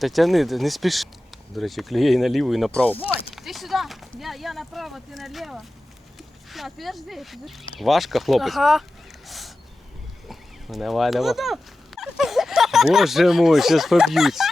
Та тяни, не спіши. До речі, клює наліво, і направо. Вот, ты сюда. Я, я направо, ты налево. Сейчас, подожди, подожди. Важко, хлопець. Ага. Давай, давай. Боже мой, зараз поб'ються.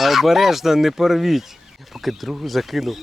А обережно не порвіть. Я поки другу закинув.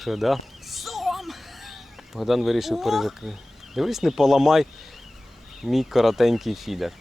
Що, да? Сом. Богдан вирішив перезакинути. Дивись, не поламай мій коротенький фідер.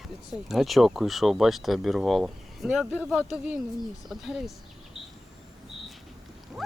Гачок уйшов, бачите, обірвало. Не обірвав, то він вниз, отгриз.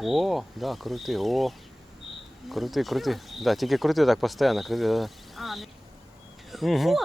О, да, крути, о. Крути, крути. Да, тільки крути так постійно, крути, да. А, не... Угу.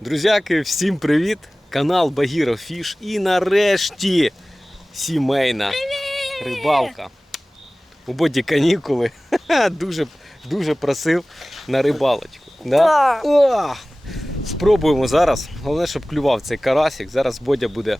Друзяки, всім привіт! Канал Багіро Фіш і нарешті сімейна рибалка. У боді канікули. Дуже, дуже просив на рибалочку. Да? О! Спробуємо зараз. Головне, щоб клював цей карасик. Зараз Бодя буде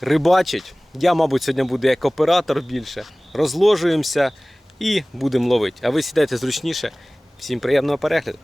рибачить. Я, мабуть, сьогодні буду як оператор більше. Розложуємося і будемо ловити. А ви сідайте зручніше. Всім приємного перегляду.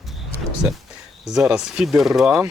Все. Зараз фідера.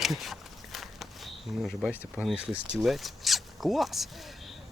Ну, вже бачите, понайшли стілець. Клас!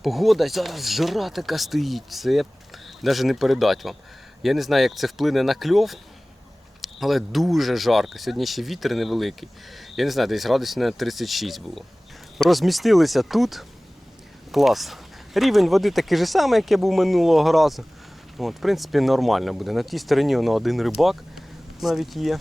Погода зараз жара така стоїть. Це навіть не передати вам. Я не знаю, як це вплине на кльов, але дуже жарко. Сьогодні ще вітер невеликий. Я не знаю, десь градусів на 36 було. Розмістилися тут. Клас. Рівень води такий же самий, як я був минулого разу. От, в принципі, нормально буде. На тій стороні воно один рибак навіть є.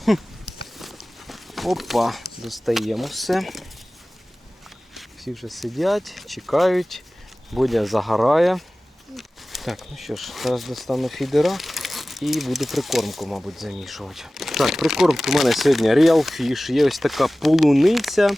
Опа, достаємо все. Всі вже сидять, чекають. Бодя загорає. Так, ну що ж, зараз достану фідера і буду прикормку, мабуть, замішувати. Так, прикормка у мене сьогодні Real Fish. Є ось така полуниця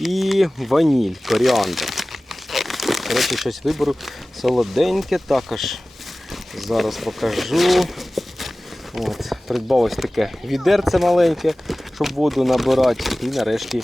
і ваніль, коріандр. Коротше, щось виберу солоденьке також. Зараз покажу. От, придбав ось таке відерце маленьке, щоб воду набирати. І нарешті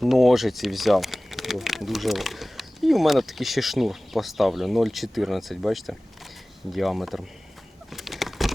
ножиці взяв. Дуже. І у мене такий ще шнур поставлю 0,14, бачите? Діаметр.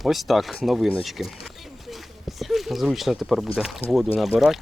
Ось так, новиночки. Зручно тепер буде воду набирати.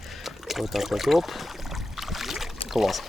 Отак от оп. Клас.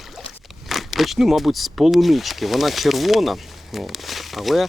Почну, мабуть, з полунички. Вона червона, але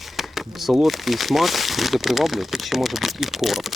солодкий смак буде приваблювати. Тут ще може бути і короб.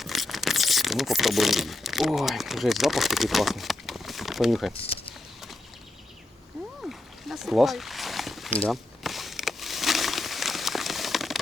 Тому попробуємо її. Ой, вже запах такий класний. Понюхай. Клас. Да.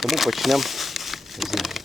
Тому почнемо з неї.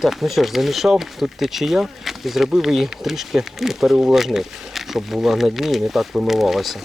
Так, ну що ж, замішав, тут течія і зробив її трішки ну, переувлажнив, щоб була на дні і не так вимивалася.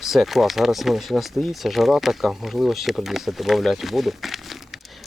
Все, клас, зараз в мене ще настоїться, жара така, можливо ще прийдеться додати воду.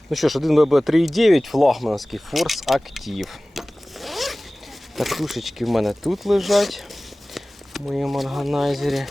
Ну що ж, один ББ 3,9 флагманський Force Active. Катушечки в мене тут лежать в моєму органайзері.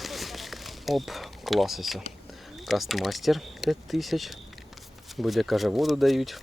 Оп, клас ось. Кастмастер 5000. Будя каже, воду дають.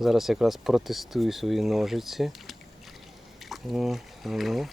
Зараз якраз протестую свої ножиці. Ну, ну.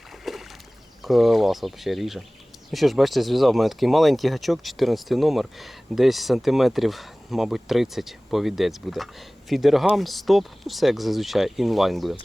Клас взагалі ріже. Ну що ж, бачите, зв'язав у мене такий маленький гачок, 14 номер, десь сантиметрів, мабуть, 30 повідець буде. Фідергам, стоп, ну, все як зазвичай, інлайн буде.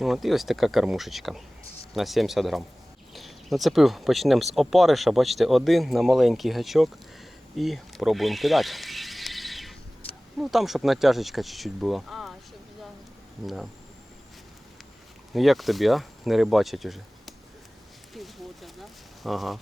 От, і ось така кормушечка на 70 грам. Нацепив, почнемо з опариша, бачите, один на маленький гачок і пробуємо кидати. Ну там, щоб натяжечка чуть-чуть була. Да. Ну як тобі, а? Не рибачать уже. півгода, да? Ага.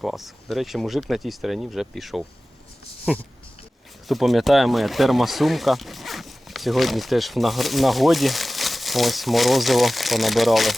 Клас. До речі, мужик на тій стороні вже пішов. Хто пам'ятає, моя термосумка. Сьогодні теж в нагоді. Ось морозиво понабирали.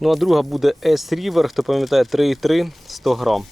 Ну а друга буде S-River, хто пам'ятає 3,3 100 грам.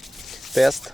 Тест.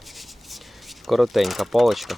Коротенька паличка.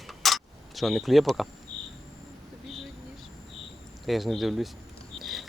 Що, не кліє поки? Тобі ж видніш. Та Я ж не дивлюсь.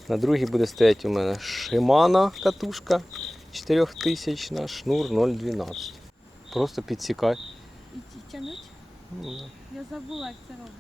На другій буде стояти у мене Shimano катушка 4000 шнур 0,12. Просто підсікай. Іти тянуть? Ну, Я забула, як це робить.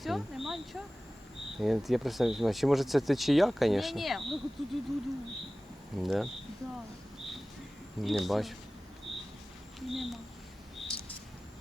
Все, Мгм. нема нічого? Я, я просто не знаю, чи може це течія, звісно? Ні, ні, ну. Да. Да, Не бачу. і нема.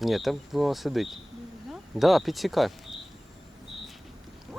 Ні, там воно сидить. Да? Підсікай.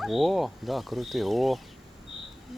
О, да, крути. О.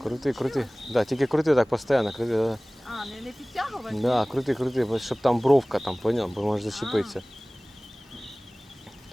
Крути, крути. Да, тільки крути так постійно, крути. Да, А, не, не підтягувати? да крути, крути, щоб там бровка там, поняв, бо може зачепитися.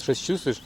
Щось чувствуєш?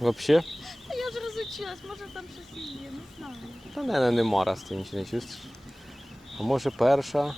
Вообще? Та Я ж розучилась, може там щось і є, не знаю. Та не, нема, раз ти нічого не чувствуєш. А може перша?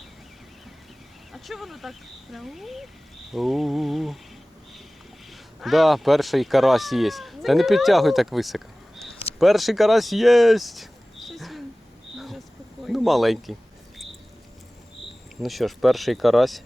А чого воно так прям? У-у-у. Да, перший карась є. Та не підтягуй так високо. Перший карась є. Щось він дуже спокійний. Ну, маленький. Ну що ж, перший карась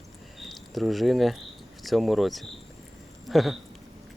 дружини в цьому році.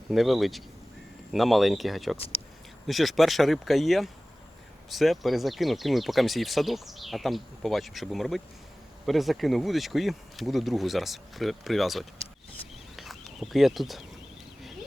Невеличкий. На маленький гачок. Ну що ж, перша рибка є. Все, перезакину, кину поки ми її в садок, а там побачимо, що будемо робити. Перезакину вудочку і буду другу зараз прив'язувати. Поки я тут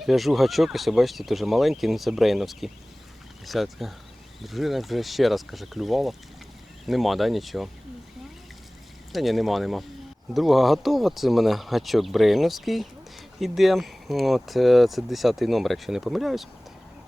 в'яжу гачок, ось бачите, теж маленький, ну це брейновський. Така дружина вже ще раз каже, клювала. Нема, да, нічого? Та ні, нема, нема. Друга готова, це в мене гачок брейновський іде. От, е, це 10-й номер, якщо не помиляюсь.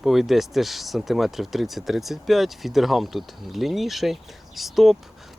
Повий десь теж сантиметрів 30-35, фідергам тут длинніший, стоп.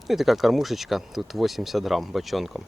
Ну і така кормушечка, тут 80 грам бочонком.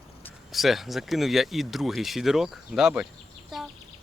Все, закинув я і другий фідерок, да, бать?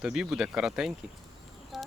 Тобі буде коротенький. Так.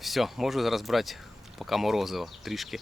Все, можу зараз брати, поки морозиво трішки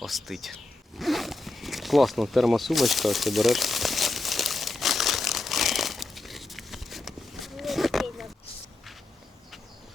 остить. Класна термосумочка, ось ти береш.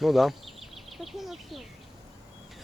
Ну да.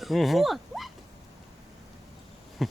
Угу.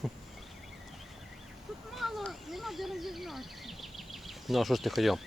Тут мало, нема де розігнатися. Ну а що ж ти хотів?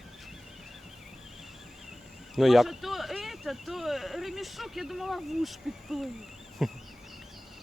Ну як? Може, то, это, то ремішок, я думала, в уш підплив.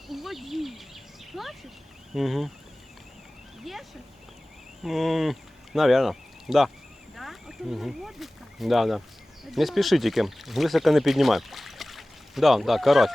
У воді. Бачиш? Угу. Є ще? М, Наверно. Да, Да? Ото Мгм. угу. водиться. да, да. Не спіши тільки. Високо не піднімай. Да, да, карась.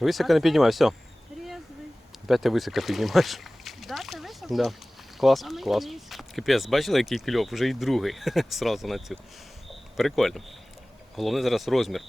Високо не піднімай, все. Резвий. Опять ти високо піднімаєш. Да, це високо? Да. Клас, А мені клас. низько. Капець, бачили, який кльоп? Вже і другий. Сразу на цю. Прикольно. Головне зараз розмір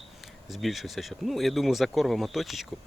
збільшився, щоб. Ну, я думаю, закормимо точечку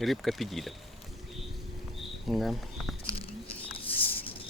рибка підійде. Да.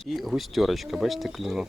І густерочка, бачите, клюнув.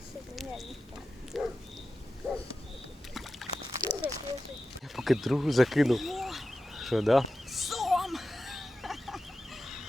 Я поки другу закинув. Що, да? Сом!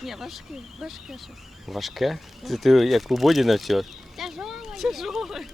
Ні, важке, важке щось. Важке? Це ти як у боді навчив? Тяжелое. Тяжоле.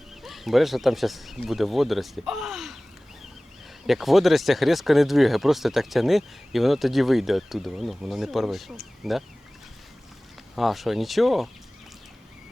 Береш, а там зараз буде водорості. Як в водоростях різко не двигай, просто так тяни і воно тоді вийде оттуда, воно, воно не Все, порвеш. Да? А, що, нічого?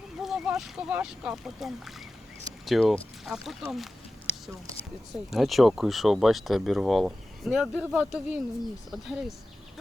Ну, було важко, важко, а потім, Тю. а потім все. І цей. Гачок уйшов, бачите, обірвало. Не обірвав, то він вниз, одгриз.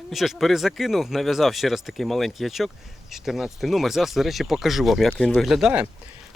Ну що ж, перезакинув, нав'язав ще раз такий маленький ячок, 14 номер. Зараз, до речі, покажу вам, як він виглядає.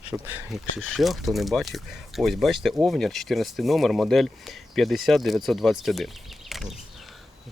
Щоб, якщо що, хто не бачив. Ось, бачите, овнір, 14 номер, модель 50921.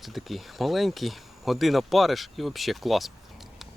Це такий маленький, година париш і взагалі клас.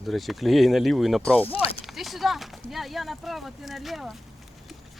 До речі, клює і наліво, і направо. Вот, ти сюди. Я, я направо, ти наліво.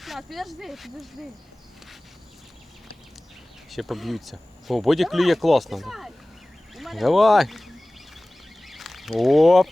Так, підожди, підожди. Ще поб'ються. О, боді клює класно. Давай. Давай. Оп.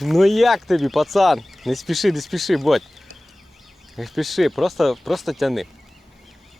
Ну як тобі, пацан? Не спіши, не спіши, бодь. Не спіши, просто, просто тяни.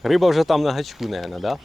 Риба вже там на гачку, наверное, да?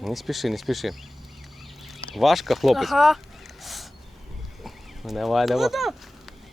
Не спіши, не спіши. Важко, хлопець. Ага. Давай, давай.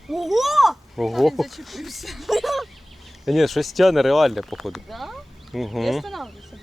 Ого! Ого. Зачепився. Та ні, щось тяне реально, походу. Да? Не Угу. останавливайся,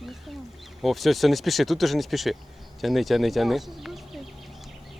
Не останавливайся. О, все, все, не спіши, тут уже не спіши. Тяни, тяни, тяни.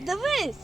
Дивись.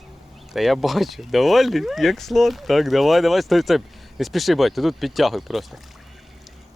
Та я бачу, довольний, як слон. Так, давай, давай, стой, стой. Не спіши, бать, ти тут підтягуй просто.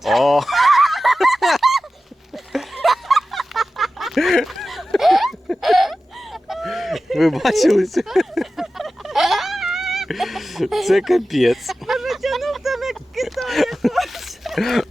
О! Ви бачили це? Це капець. Тянув там як кита якогось.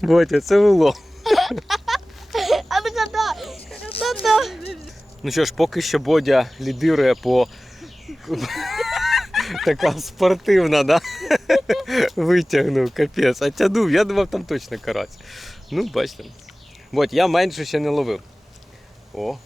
Ботя, це. А ну. Ну що ж, поки що Бодя лідирує по така спортивна, да? Витягнув, капець. А тянув, я думав, там точно карась. Ну, бачите. Бодь, я менше ще не ловив. О.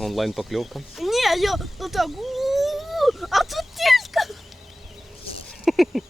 Онлайн покльовка. Не, я вот так. А тут тишка.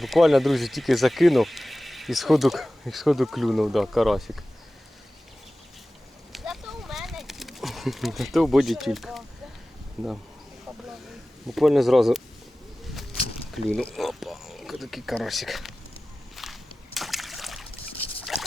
Буквально, друзі, тільки закинув і сходу, і сходу клюнув, да, карасик. Зато у мене То в боді тільки. Да. Буквально зразу клюнув. Опа, такий карасик.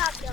так я.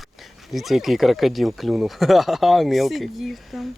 Дивіться, який крокодил клюнув. Ха-ха, мелкий. Сидів там.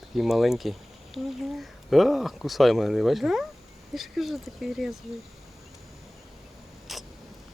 Такий маленький. Угу. А, кусай мене, бачиш? Да? Я ж кажу, такий резвий.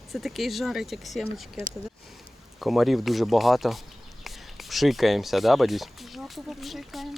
Це такий жарить, як сімечки, а да? Комарів дуже багато. Пшикаємося, да, бадюсь? Жопу попшикаємо.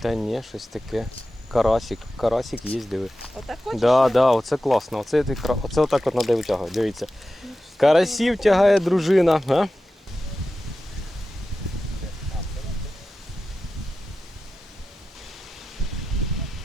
Та ні, щось таке. Карасик. Карасик є, диви. Отак хочеш? Да, да, оце класно. Оце, ти кра- оце отак от треба витягувати. Дивіться. Карасів тягає дружина. А?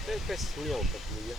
Це якась мелка плює.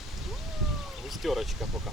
Густерочка поки.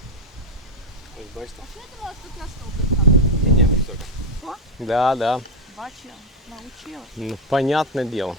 Ось бачите? Я думала, що тут ясно Ні, ні, густерка. О. Да, да. Бачила, научила. Ну, понятне діло.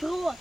Проти.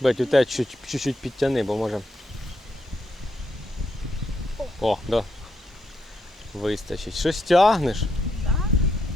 Бать, у тебе чуть- чуть-чуть підтяни, бо може. О, да. Вистачить. Щось тягнеш? Да?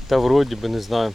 Та вроді би не знаю.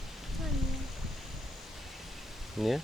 Ні?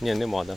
Ні, нема, да.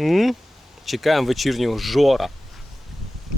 М? Чекаємо вечірнього жора.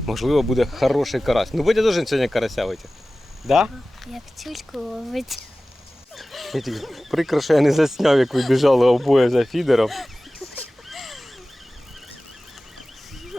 Можливо, буде хороший карась. Ну будь должен сьогодні карася витяг. Да? Як тюльку ловить. Прикро, що я не засняв, як ви біжали обоє за фідером.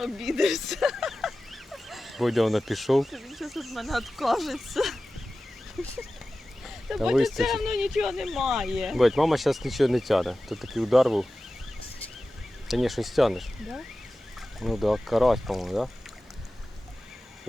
Обідався. Бодя вона пішов. Він зараз від мене відкажеться. Та бачу, вистачить. темно нічого немає. Бать, мама зараз нічого не тягне. Тут такий удар був. Та ні, щось тягнеш. Да? Ну да, карась, по-моєму, да?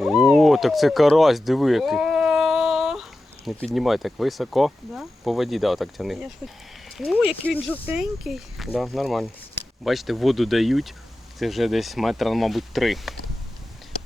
О, так це карась, диви який. О, Не піднімай так високо. да? По воді, да, так тяни. Я ж хоч... О, який він жовтенький. Да, нормально. Бачите, воду дають. Це вже десь метра, мабуть, три.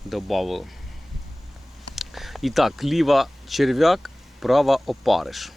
Добавили. І так, ліва черв'як, права опариш.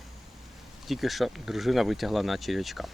Тільки що дружина витягла на черв'ячка.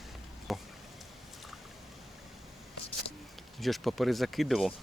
Вже ж поперезакидував.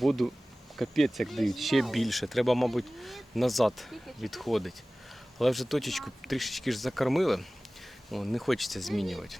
Воду капець як дають, ще більше. Треба, мабуть, назад відходить. Але вже точечку трішечки ж закормили. О, не хочеться змінювати.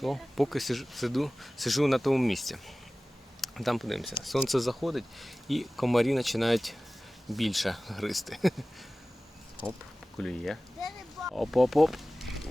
То поки сижу, сиду, сижу на тому місці. Там подивимося. Сонце заходить і комарі починають більше гризти. Оп, клює. Оп, оп, оп.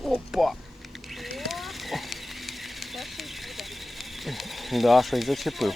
Опа. Да, щось зачепив.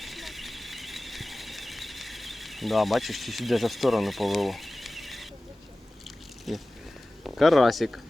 Да, бачиш, чуть-чуть в сторону повело. Карасик.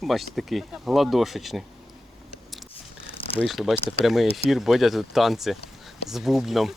Бачите, такий ладошечний. Вийшли, бачите, прямий ефір, Бодя тут танці з бубном.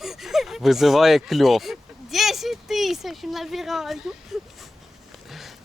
Визиває кльов. 10 тисяч набираю.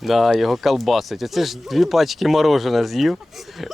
Да, його колбасить. Оце ж дві пачки мороженого з'їв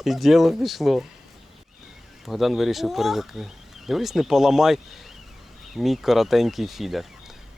і діло пішло. Богдан вирішив перезакрити. Дивись, не поламай мій коротенький фідер.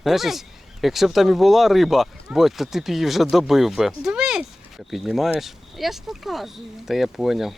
Знаєш, якщо б там і була риба, Бодь, то ти б її вже добив би. Дивись. Піднімаєш, Я ж показую. та я поняв.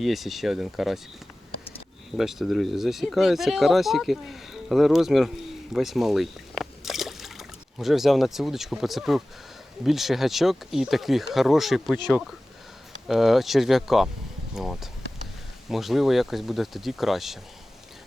Є ще один карасик. Бачите, друзі, засікаються карасики, але розмір весь малий. Вже взяв на цю удочку, поцепив більший гачок і такий хороший пучок е, черв'яка. От. Можливо, якось буде тоді краще.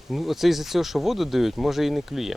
Ну, оце із-за цього, що воду дають, може і не клює.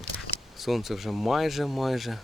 Сонце вже майже майже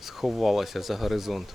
сховалося за горизонт.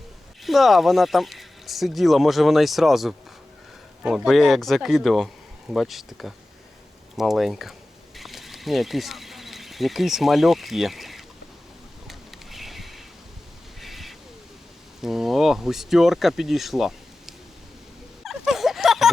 Да, вона там сиділа, може вона і сразу. От, бо я як закидував, бачите, така маленька. Ні, якийсь, якийсь мальок є. О, густерка підійшла.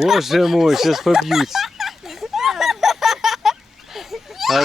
Боже мой, зараз поб'ють.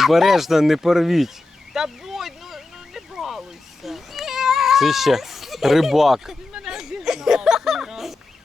Обережно не порвіть. Та будь, ну, ну не балуйся. Це ще рибак.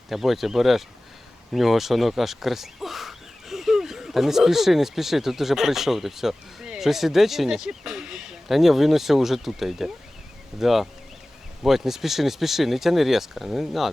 Та будь обережно. В нього ж воно аж крас. Та не спіши, не спіши, тут уже пройшов ти все. Щось іде чи ні? Та ні, він усе вже тут йде. Да. Бодь, не спіши, не спіши, не тяни різко, не треба.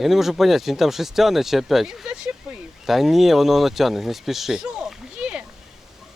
Я не можу зрозуміти, він там щось тягне чи опять. Він зачепив. Та ні, воно воно тягне, не спіши. Що? Є?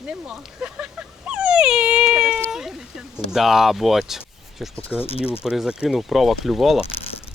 Нема. Да, бать. Що ж, поки ліву перезакинув, права клювала.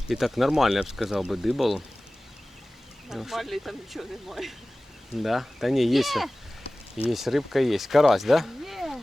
І так нормально, я б сказав би, дибало. Нормальний там нічого немає. Да? Та ні, є. Є рибка, є. Карась, да? Є.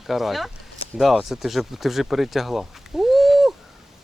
Карась. Да? Да, це ти вже, ти вже перетягла. У,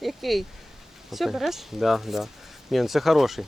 який? Що Оце. береш? Да, да. Ні, ну це хороший.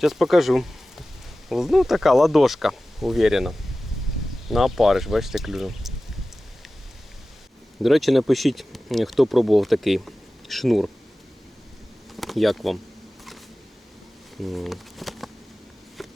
Зараз покажу. Ну така ладошка, уверенно. На опариш, бачите, клюнув. До речі, напишіть, хто пробував такий шнур. Як вам?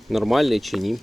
Нормальний чи ні?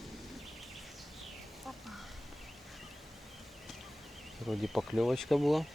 Вроді покльовочка була.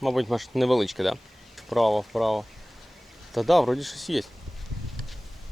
Мабуть, маш невеличка, да? Вправо, вправо. Та да, вроді щось є.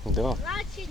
Да, Значить,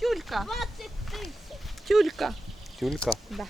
Тюлька. 20 тисяч. Тюлька. тюлька. Да.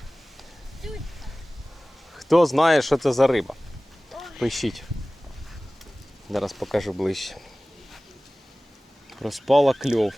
Хто знає, що це за риба? Пишіть. Зараз покажу ближче. Розпала кльов.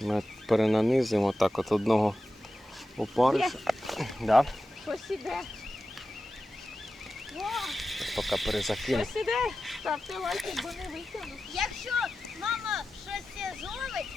Ми перенанизуємо отак от одного опариша. Да. Щось іде. Поки перезакину. Щось іде. Ставте лайки, бо не витягну. Якщо мама щось зловить,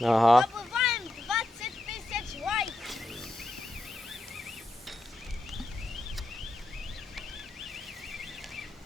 Ага. добуваємо 20 тисяч лайків.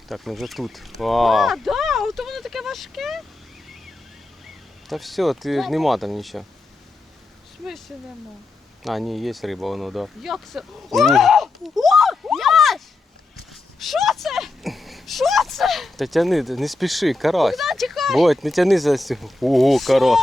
Так, ну вже тут. Вау. А, да, ото воно таке важке. Та все, ти нема там нічого. В смислі нема. А, ні, є риба, воно, да. Як це? Ясь! Що це? Що це? Та тяни, не спіши, карась. Куди тікай? Бодь, не тяни за цю. Ого, карась.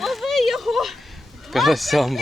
Лови його! Карасямба.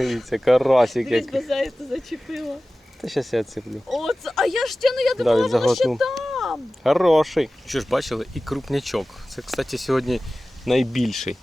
Дивіться, карасик Дивись, який. бо за зачепила. Та щас я цеплю. Оце, а я ж тяну, я Да, думала, воно ще там. Хороший. Що ж, бачили, і крупнячок. Це, кстати, сьогодні найбільший.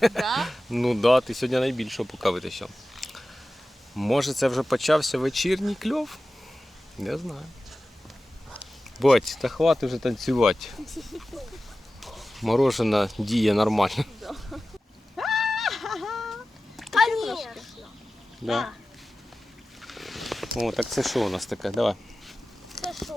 Да? Ну да, ти сьогодні найбільшого поки витащив. Може це вже почався вечірній кльов? Не знаю. Бодь, та хвати вже танцювати. Морожена діє нормально. Конечно. Да. О, так це що у нас таке? Давай. Це що?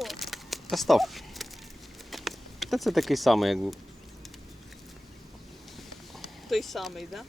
Та став. Та це такий самий, як був. Той самий, да?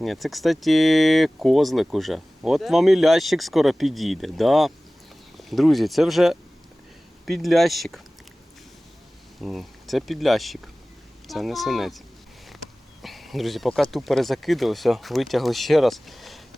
Ні, це, кстати, козлик уже. От Да? вам і лящик скоро підійде. Да. Друзі, це вже підлящик. М, Це підлящик. Це не свинець. Друзі, поки тупо перезакидався, витягли ще раз.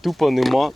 Тупо нема.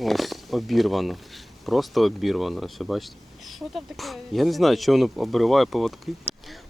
Ось, обірвано. Просто обірвано. Ось, бачите? Що там таке? Я не знаю, чого воно обриває поводки.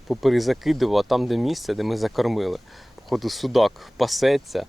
Поперезакидував, а там, де місце, де ми закормили. Походу судак пасеться,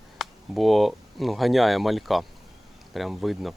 бо ну, ганяє малька. Прям видно.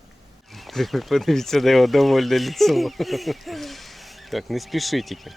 Подивіться на його довольне ліцо. Так, не спіши тільки.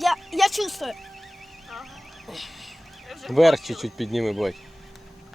Я, я чувствую. Вверх чуть-чуть підніми, бать.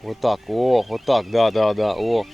Отак, о, отак, да, да, да, о.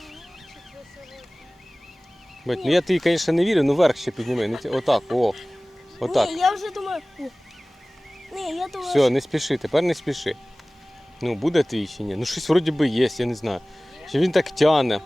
Бать, ну я тобі, звісно, не вірю, ну вверх ще підніми. Не ті- Отак, о. Отак. Ні, я вже думаю. Ні, я думаю, Все, не спіши, тепер не спіши. Ну, буде твій чи ні? Ну щось вроді би є, я не знаю. Чи він так тяне?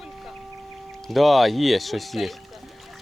Да, є, щось є.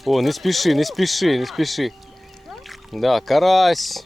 О, не спіши, не спіши, не спіши. Да, карась.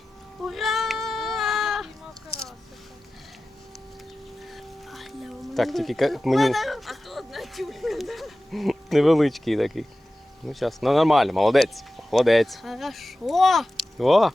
Так, тільки ка- мені А то одна тюлька. невеличкий такий. Ну зараз, ну нормально, молодець. Молодець. Хорошо. О,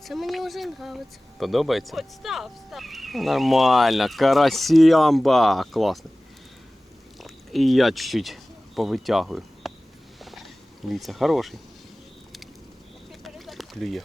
Це мені вже подобається. подобається? От став, став. Нормально, карасямба. Класно. І я чуть-чуть повитягую. Дивіться, хороший. Клює.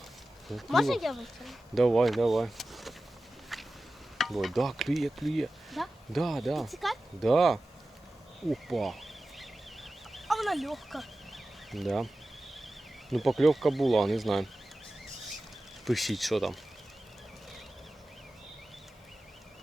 Можна я витягну? Давай, давай. Ой, да, клює, клює. Да? Да, да, Цікаві? да. Опа. А вона легка. Да. Ну покльовка була, не знаю. Пишіть, що там.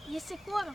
Якщо короб,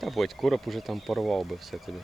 Та будь, короб уже там порвав би все тобі.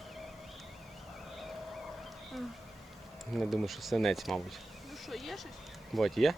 Не думаю, що синець, мабуть. Ну що, є щось? Бодь, є?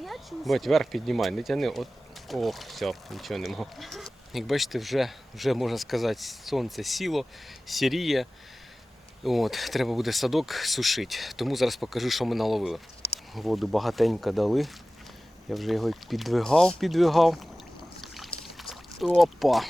Я чувствую. Бодь, вверх піднімай, не тяни. От. Ох, все, нічого нема. Як бачите, вже, вже можна сказати, сонце сіло, сіріє. От, треба буде садок сушити. Тому зараз покажу, що ми наловили. Воду багатенько дали. Я вже його підвигав, підвигав. Опа!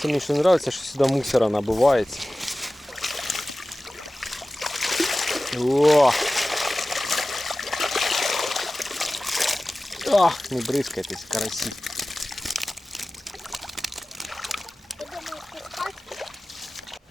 Це мені що не подобається, що сюди мусора набивається. О! Ах, не бризкайтесь, карасі.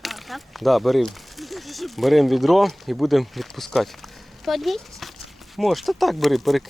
А, так? Да, бери, беремо відро і будемо відпускати. Подій. Можеш, та так бери, перек.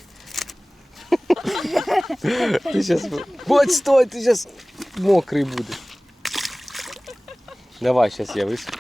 Ти зараз. Будь стой, ти зараз мокрий будеш. Давай, зараз я висуну.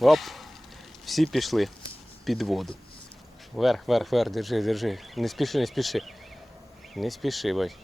Оп. Всі пішли під воду. Вверх, вверх, вверх, держи, держи. Не спіши, не спіши. Не спіши, бать.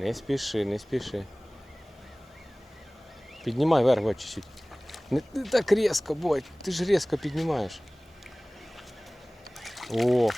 Не спіши, не спіши. Піднімай вверх, вот чуть-чуть. Не, не так резко, бой, ти ж резко піднімаєш. О.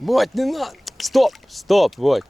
Бодь, не на. Стоп! Стоп, Бодь.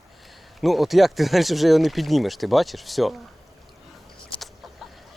Ну от як ти далі вже його не піднімеш, ти бачиш? Все.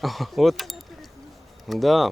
От. Да.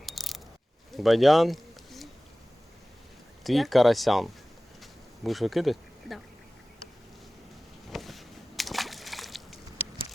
Бадян. Ти Я? карасян. Будеш викидати?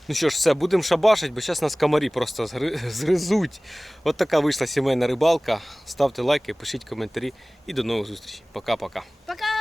Ну що ж, все, будемо шабашить, бо зараз нас комарі просто згри- згризуть. От така вийшла сімейна рибалка. Ставте лайки, пишіть коментарі і до нових зустрічей. Пока-пока. Пока!